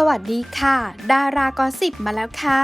สวัสดีค่ะ ดารากอสิบมาแล้วค่ะ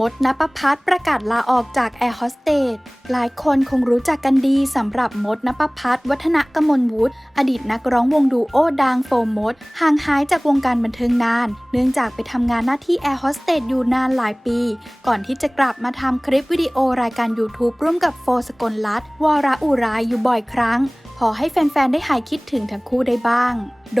มดนปพัฒประกาศลาออกจากแอร์โฮสเตสหลายคนคงรู้จักกันดีสำหรับมดนปพัฒวัฒนกมลวุฒิอดีตนักร้องวงดูโอดังโฟมมดห่างหายจากวงการบันเทิงนาน เนื่องจากไปทำงานหน้าที่แอร์โฮสเตสอยู่นานหลายปี ก่อนที่จะกลับมาทำคลิปวิดีโอรายการ YouTube ร่วมกับโฟสกลรัตน์วรอุรายอยู่บ่อยครั้ง พอให้แฟน ๆ ได้หายคิดถึงทั้งคู่ได้บ้าง โด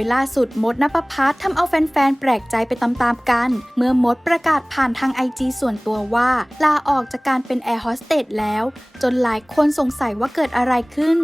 ยล่าสุดมดนปพัฒน์ทำเอาแฟน ๆ แปลกใจไปตามๆกัน เมื่อมดประกาศผ่านทางไอจีส่วนตัวว่า ลาออกจากการเป็นแอร์โฮสเตสแล้ว จนหลายคนสงสัยว่าเกิดอะไรขึ้น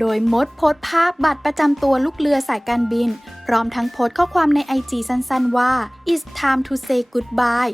โดยมดโพสภาพบัตรประจำตัวลูกเรือสายการบิน พร้อมทั้งโพสข้อความในไอจีสั้น ๆ ว่า it's time to say goodbye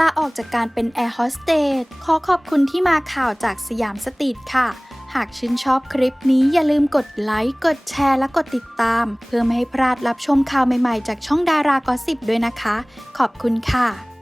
ลาออกจากการเป็นแอร์โฮสเตสขอขอบคุณที่มาข่าวจากสยามสตรีทค่ะ หากชื่นชอบคลิปนี้อย่าลืมกดไลค์ กดแชร์ และกดติดตาม เพื่อไม่ให้พลาดรับชมข่าวใหม่ๆ จากช่องดารากอสิบด้วยนะคะ ขอบคุณค่ะ